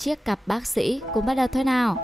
Chiếc cặp bác sĩ cũng bắt đầu thôi nào.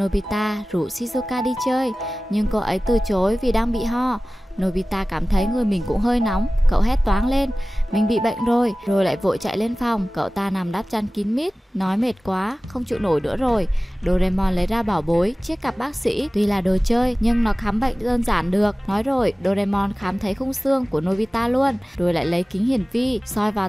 Nobita rủ Shizuka đi chơi, nhưng cô ấy từ chối vì đang bị ho. Nobita cảm thấy người mình cũng hơi nóng, cậu hét toáng lên, mình bị bệnh rồi, rồi lại vội chạy lên phòng, cậu ta nằm đắp chăn kín mít, nói mệt quá, không chịu nổi nữa rồi. Doraemon lấy ra bảo bối, chiếc cặp bác sĩ, tuy là đồ chơi nhưng nó khám bệnh đơn giản được. Nói rồi, Doraemon khám thấy khung xương của Nobita luôn, rồi lại lấy kính hiển vi, soi vào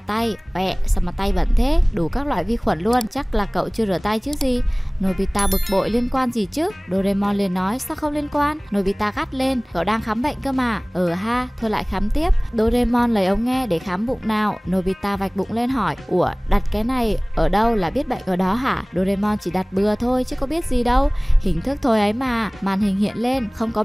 tay, bẹ, sao mà tay bẩn thế, đủ các loại vi khuẩn luôn, chắc là cậu chưa rửa tay chứ gì. Nobita bực bội liên quan gì chứ? Doraemon liền nói, sao không liên quan? Nobita gắt lên, cậu đang khám bệnh cơ mà ờ ha, thôi lại khám tiếp. Doraemon lấy ống nghe để khám bụng nào. Nobita vạch bụng lên hỏi, ủa, đặt cái này ở đâu là biết bệnh ở đó hả? Doraemon chỉ đặt bừa thôi chứ có biết gì đâu. Hình thức thôi ấy mà. Màn hình hiện lên, không có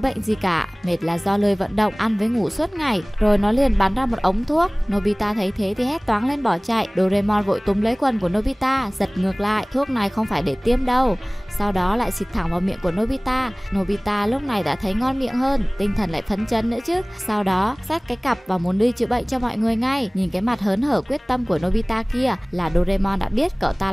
bệnh gì cả. Mệt là do lười vận động, ăn với ngủ suốt ngày. Rồi nó liền bắn ra một ống thuốc. Nobita thấy thế thì hét toáng lên bỏ chạy. Doraemon vội túm lấy quần của Nobita, giật ngược lại. Thuốc này không phải để tiêm đâu. Sau đó lại xịt thẳng vào miệng của Nobita. Nobita lúc này đã thấy ngon miệng hơn, tinh thần lại phấn chấn nữa chứ. Sau đó, xách cái cặp và muốn đi chữa bệnh cho mọi người ngay. Nhìn cái mặt hớn hở quyết tâm của Nobita kia là Doraemon đã biết cậu ta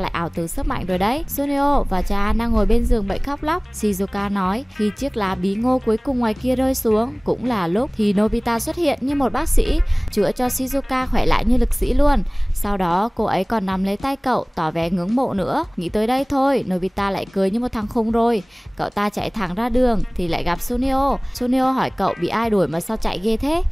lại ảo tưởng sức mạnh rồi đấy. Suneo và cha An đang ngồi bên giường bệnh khóc lóc. Shizuka nói khi chiếc lá bí ngô cuối cùng ngoài kia rơi xuống cũng là lúc thì Nobita xuất hiện như một bác sĩ chữa cho Shizuka khỏe lại như lực sĩ luôn. Sau đó cô ấy còn nắm lấy tay cậu tỏ vẻ ngưỡng mộ nữa. Nghĩ tới đây thôi, Nobita lại cười như một thằng khùng rồi. Cậu ta chạy thẳng ra đường thì lại gặp Suneo. Suneo hỏi cậu bị ai đuổi mà sao chạy ghê thế?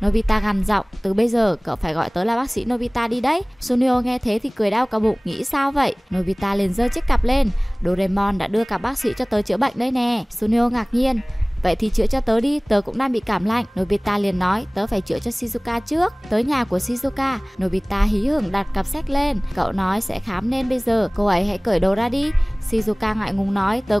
Nobita gằn giọng, từ bây giờ cậu phải gọi tớ là bác sĩ Nobita đi đấy. Sunio nghe thế thì cười đau cả bụng, nghĩ sao vậy? Nobita liền giơ chiếc cặp lên. Doraemon đã đưa cả bác sĩ cho tớ chữa bệnh đây nè. Sunio ngạc nhiên, Vậy thì chữa cho tớ đi, tớ cũng đang bị cảm lạnh. Nobita liền nói, tớ phải chữa cho Shizuka trước. Tới nhà của Shizuka, Nobita hí hửng đặt cặp sách lên. Cậu nói sẽ khám nên bây giờ, cô ấy hãy cởi đồ ra đi. Shizuka ngại ngùng nói, tớ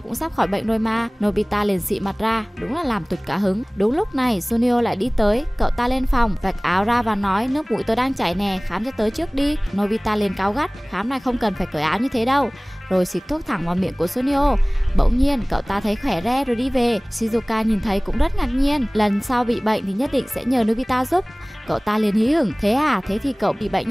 cũng sắp khỏi bệnh rồi mà. Nobita liền xị mặt ra, đúng là làm tụt cả hứng. Đúng lúc này, Sunio lại đi tới, cậu ta lên phòng, vạch áo ra và nói, nước mũi tớ đang chảy nè, khám cho tớ trước đi. Nobita liền cáo gắt, khám này không cần phải cởi áo như thế đâu rồi xịt thuốc thẳng vào miệng của Sunio. Bỗng nhiên cậu ta thấy khỏe re rồi đi về. Shizuka nhìn thấy cũng rất ngạc nhiên. Lần sau bị bệnh thì nhất định sẽ nhờ Nobita giúp. Cậu ta liền hí hửng. Thế à? Thế thì cậu bị bệnh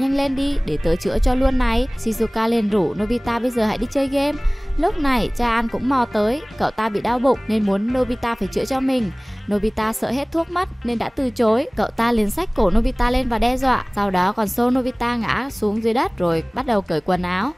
nhanh lên đi để tớ chữa cho luôn này. Shizuka liền rủ Nobita bây giờ hãy đi chơi game. Lúc này cha An cũng mò tới, cậu ta bị đau bụng nên muốn Nobita phải chữa cho mình. Nobita sợ hết thuốc mất nên đã từ chối. Cậu ta liền xách cổ Nobita lên và đe dọa. Sau đó còn xô Nobita ngã xuống dưới đất rồi bắt đầu cởi quần áo.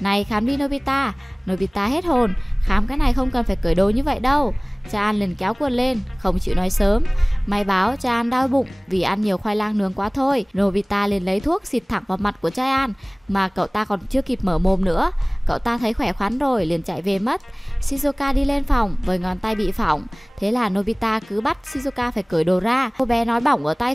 Này khám đi, Nobita. Nobita hết hồn. Khám cái này không cần phải cởi đồ như vậy đâu. Cha An liền kéo quần lên, Không chịu nói sớm. May báo cha An đau bụng Vì ăn nhiều khoai lang nướng quá thôi. Nobita liền lấy thuốc xịt thẳng vào mặt của cha An. Mà cậu ta còn chưa kịp mở mồm nữa. Cậu ta thấy khỏe khoắn rồi, liền chạy về mất. Shizuka đi lên phòng với ngón tay bị phỏng. Thế là Nobita cứ bắt Shizuka phải cởi đồ ra. Cô bé nói bỏng ở tay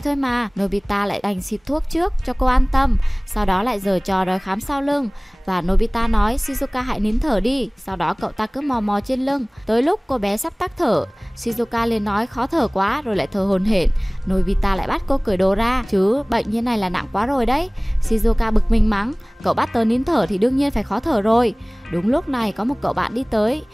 thôi mà. Nobita lại đành xịt thuốc trước cho cô an tâm. Sau đó lại giờ trò đòi khám sau lưng. Và Nobita nói Shizuka hãy nín thở đi. Sau đó cậu ta cứ mò mò trên lưng. Tới lúc cô bé sắp tắc thở Shizuka liền nói, khó thở quá. Rồi lại thở hồn hển. Nobita lại bắt cô cởi đồ ra. Chứ, bệnh như này là nặng quá rồi đấy. Shizuka bực mình mắng. Cậu bắt tớ nín thở thì đương nhiên phải khó thở rồi. Đúng lúc này có một cậu bạn đi tới.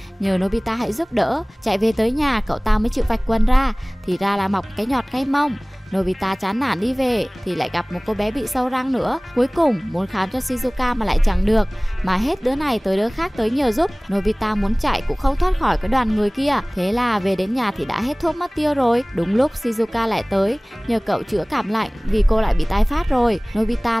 Nhờ Nobita hãy giúp đỡ. Chạy về tới nhà, cậu ta mới chịu vạch quần ra. Thì ra là mọc cái nhọt cái mông. Nobita chán nản đi về thì lại gặp một cô bé bị sâu răng nữa. Cuối cùng muốn khám cho Shizuka mà lại chẳng được, mà hết đứa này tới đứa khác tới nhờ giúp. Nobita muốn chạy cũng không thoát khỏi cái đoàn người kia. Thế là về đến nhà thì đã hết thuốc mất tiêu rồi. Đúng lúc Shizuka lại tới, nhờ cậu chữa cảm lạnh vì cô lại bị tái phát rồi. Nobita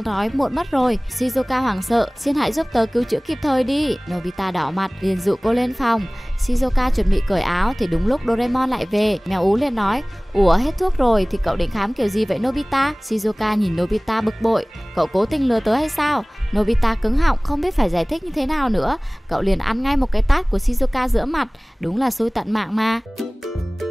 nói muộn mất rồi. Shizuka hoảng sợ, xin hãy giúp tớ cứu chữa kịp thời đi. Nobita đỏ mặt liền dụ cô lên phòng. Shizuka chuẩn bị cởi áo thì đúng lúc Doraemon lại về. Mèo ú liền nói, Ủa hết thuốc rồi thì cậu định khám kiểu gì vậy Nobita? Shizuka nhìn Nobita bực bội. Cậu cố tình lừa tớ hay sao? Nobita cứng họng không biết phải giải thích như thế nào nữa. Cậu liền ăn ngay một cái tát của Shizuka giữa mặt. Đúng là xui tận mạng mà.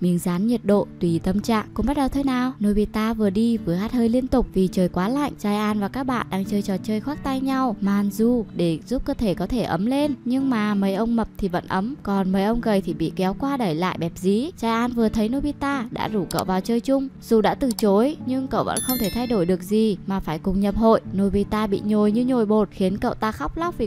Miếng dán nhiệt độ tùy tâm trạng cũng bắt đầu thế nào. Nobita vừa đi vừa hát hơi liên tục vì trời quá lạnh. Chai An và các bạn đang chơi trò chơi khoác tay nhau, manju để giúp cơ thể có thể ấm lên. Nhưng mà mấy ông mập thì vẫn ấm, còn mấy ông gầy thì bị kéo qua đẩy lại bẹp dí. Chai An vừa thấy Nobita đã rủ cậu vào chơi chung. Dù đã từ chối nhưng cậu vẫn không thể thay đổi được gì mà phải cùng nhập hội. Nobita bị nhồi như nhồi bột khiến cậu ta khóc lóc vì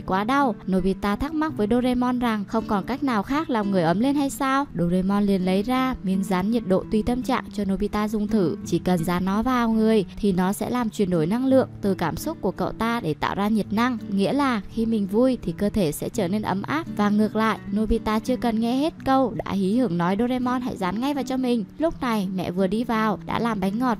quá đau. Nobita thắc mắc với Doraemon rằng không còn cách nào khác làm người ấm lên hay sao. Doraemon liền lấy ra miếng dán nhiệt độ tùy tâm trạng cho Nobita dùng thử. Chỉ cần dán nó vào người thì nó sẽ làm chuyển đổi năng lượng từ cảm xúc của cậu ta để tạo ra nhiệt năng. Nghĩa là khi mình vui thì cơ thể sẽ trở nên ấm áp và ngược lại, Nobita chưa cần nghe hết câu đã hí hưởng nói Doraemon hãy dán ngay vào cho mình. Lúc này mẹ vừa đi vào đã làm bánh ngọt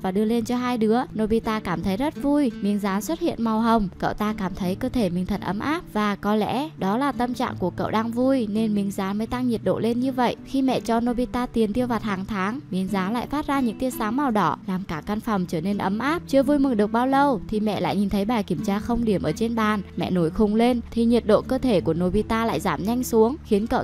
và đưa lên cho hai đứa. Nobita cảm thấy rất vui, miếng dán xuất hiện màu hồng. Cậu ta cảm thấy cơ thể mình thật ấm áp và có lẽ đó là tâm trạng của cậu đang vui nên miếng dán mới tăng nhiệt độ lên như vậy. Khi mẹ cho Nobita tiền tiêu vặt hàng tháng, miếng giá lại phát ra những tia sáng màu đỏ làm cả căn phòng trở nên ấm áp. Chưa vui mừng được bao lâu thì mẹ lại nhìn thấy bài kiểm tra không điểm ở trên bàn. Mẹ nổi khùng lên thì nhiệt độ cơ thể của Nobita lại giảm nhanh xuống khiến cậu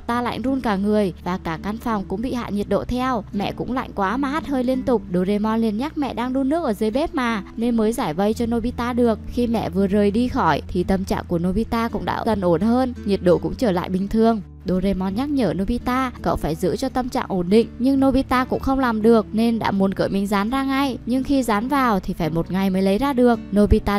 ta lạnh run cả người và cả căn phòng cũng bị hạ nhiệt độ theo. Mẹ cũng lạnh quá mà hắt hơi liên tục. Doraemon liền nhắc mẹ đang đun nước ở dưới bếp mà nên mới giải vây cho Nobita được. Khi mẹ vừa rời đi khỏi thì tâm trạng của Nobita cũng đã dần ổn hơn, nhiệt độ cũng trở lại bình thường. Doraemon nhắc nhở Nobita, cậu phải giữ cho tâm trạng ổn định. Nhưng Nobita cũng không làm được, nên đã muốn cởi miếng dán ra ngay. Nhưng khi dán vào thì phải một ngày mới lấy ra được. Nobita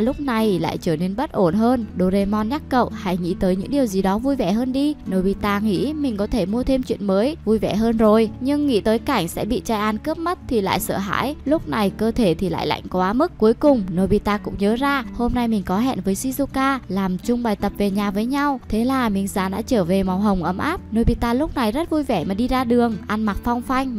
lúc này lại trở nên bất ổn hơn. Doraemon nhắc cậu, hãy nghĩ tới những điều gì đó vui vẻ hơn đi. Nobita nghĩ mình có thể mua thêm chuyện mới, vui vẻ hơn rồi. Nhưng nghĩ tới cảnh sẽ bị trai An cướp mất thì lại sợ hãi. Lúc này cơ thể thì lại lạnh quá mức. Cuối cùng, Nobita cũng nhớ ra, hôm nay mình có hẹn với Shizuka, làm chung bài tập về nhà với nhau. Thế là miếng dán đã trở về màu hồng ấm áp. Nobita lúc này rất vui vẻ mà đi ra đường, ăn mặc phong phanh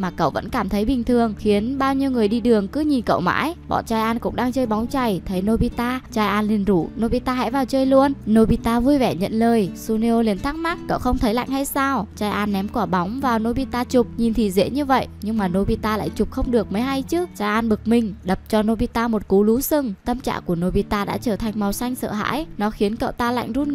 mà cậu vẫn cảm thấy bình thường, khiến bao nhiêu người đi đường cứ nhìn cậu mãi. Bọn trai An cũng đang chơi bóng chày, thấy Nobita, trai An liền rủ Nobita hãy vào chơi luôn. Nobita vui vẻ nhận lời, Suneo liền thắc mắc cậu không thấy lạnh hay sao? Trai An ném quả bóng vào Nobita chụp, nhìn thì dễ như vậy, nhưng mà Nobita lại chụp không được mới hay chứ. Trai An bực mình, đập cho Nobita một cú lú sưng. Tâm trạng của Nobita đã trở thành màu xanh sợ hãi, nó khiến cậu ta lạnh run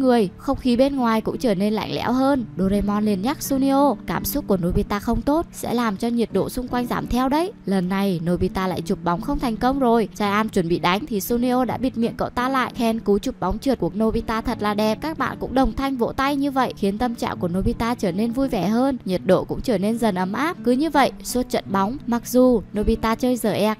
người, không khí bên ngoài cũng trở nên lạnh lẽo hơn. Doraemon liền nhắc Sunio, cảm xúc của Nobita không tốt sẽ làm cho nhiệt độ xung quanh giảm theo đấy. Lần này Nobita lại chụp bóng không thành công rồi. Giant chuẩn bị đánh thì Sunio đã bịt miệng cậu ta lại, khen cú chụp bóng trượt của Nobita thật là đẹp. Các bạn cũng đồng thanh vỗ tay như vậy, khiến tâm trạng của Nobita trở nên vui vẻ hơn, nhiệt độ cũng trở nên dần ấm áp. Cứ như vậy, suốt trận bóng, mặc dù Nobita chơi dở ẹc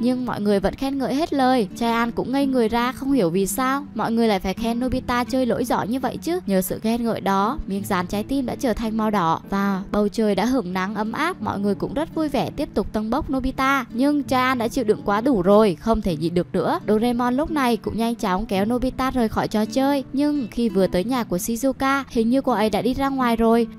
nhưng mọi người vẫn khen ngợi hết lời. Giant cũng ngây người ra không hiểu vì sao mọi người lại phải khen Nobita chơi lỗi giỏi như vậy chứ. Nhờ sự khen ngợi đó, miếng dán trái tim đã trở thành màu đỏ và bầu trời đã hưởng nắng ấm áp, mọi người cũng rất vui vẻ tiếp tục tăng bốc Nobita. Nhưng cha đã chịu đựng quá đủ rồi, không thể nhịn được nữa. Doraemon lúc này cũng nhanh chóng kéo Nobita rời khỏi trò chơi. Nhưng khi vừa tới nhà của Shizuka, hình như cô ấy đã đi ra ngoài rồi.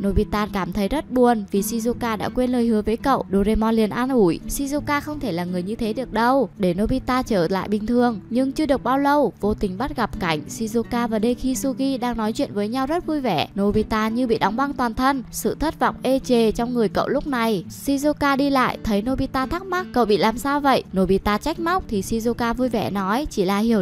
Nobita cảm thấy rất buồn vì Shizuka đã quên lời hứa với cậu. Doraemon liền an ủi, Shizuka không thể là người như thế được đâu, để Nobita trở lại bình thường. Nhưng chưa được bao lâu, vô tình bắt gặp cảnh Shizuka và Dekisugi đang nói chuyện với nhau rất vui vẻ. Nobita như bị đóng băng toàn thân, sự thất vọng ê chề trong người cậu lúc này. Shizuka đi lại thấy Nobita thắc mắc cậu bị làm sao vậy. Nobita trách móc thì Shizuka vui vẻ nói chỉ là hiểu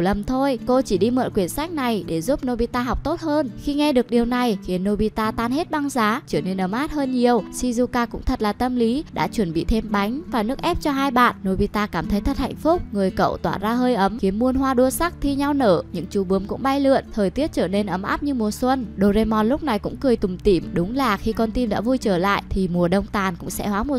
lầm thôi. Cô chỉ đi mượn quyển sách này để giúp Nobita học tốt hơn. Khi nghe được điều này khiến Nobita tan hết băng giá, trở nên ấm áp hơn nhiều. Shizuka cũng thật là tâm lý, đã chuẩn bị thêm bánh và nước ép cho hai bạn. Nobita cảm thấy thật hạnh phúc, người cậu tỏa ra hơi ấm khiến muôn hoa đua sắc thi nhau nở, những chú bướm cũng bay lượn, thời tiết trở nên ấm áp như mùa xuân. Doraemon lúc này cũng cười tủm tỉm, đúng là khi con tim đã vui trở lại thì mùa đông tàn cũng sẽ hóa mùa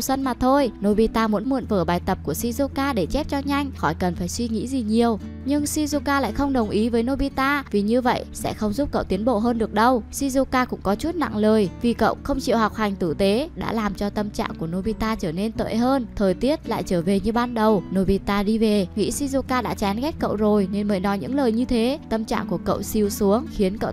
xuân mà thôi. Nobita muốn mượn vở bài tập của Shizuka để chép cho nhanh, khỏi cần phải suy nghĩ gì nhiều. Nhưng Shizuka lại không đồng ý với Nobita vì như vậy sẽ không giúp cậu tiến bộ hơn được đâu. Shizuka cũng có chút nặng lời vì cậu không chịu học hành tử tế đã làm cho tâm trạng của Nobita trở nên tệ hơn. Thời tiết lại trở về như ban đầu. Nobita đi về, nghĩ Shizuka đã chán ghét cậu rồi nên mới nói những lời như thế. Tâm trạng của cậu siêu xuống khiến cậu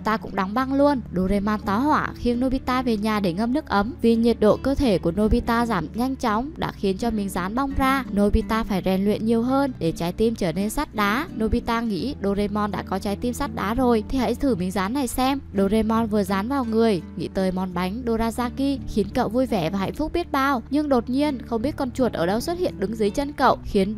ta cũng đóng băng luôn. Doraemon tá hỏa khiêng Nobita về nhà để ngâm nước ấm vì nhiệt độ cơ thể của Nobita giảm nhanh chóng đã khiến cho miếng dán bong ra. Nobita phải rèn luyện nhiều hơn để trái tim trở nên sắt đá. Nobita nghĩ Doraemon đã có trái tim sắt đá rồi thì hãy thử miếng dán này xem. Doraemon vừa dán vào người, nghĩ tới món bánh Dorazaki khiến cậu vui vẻ và hạnh phúc biết bao. Nhưng đột nhiên không biết con chuột ở đâu xuất hiện đứng dưới chân cậu khiến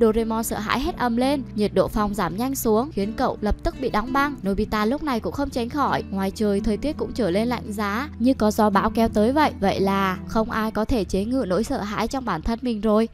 Doraemon sợ hãi hết âm lên. Nhiệt độ phòng giảm nhanh xuống khiến cậu lập tức bị đóng băng. Nobita lúc này cũng không tránh khỏi. Ngoài trời thời tiết cũng trở lên lạnh giá như có gió bão kéo tới vậy. Vậy là không ai có thể chế ngự nỗi sợ hãi trong bản thân mình rồi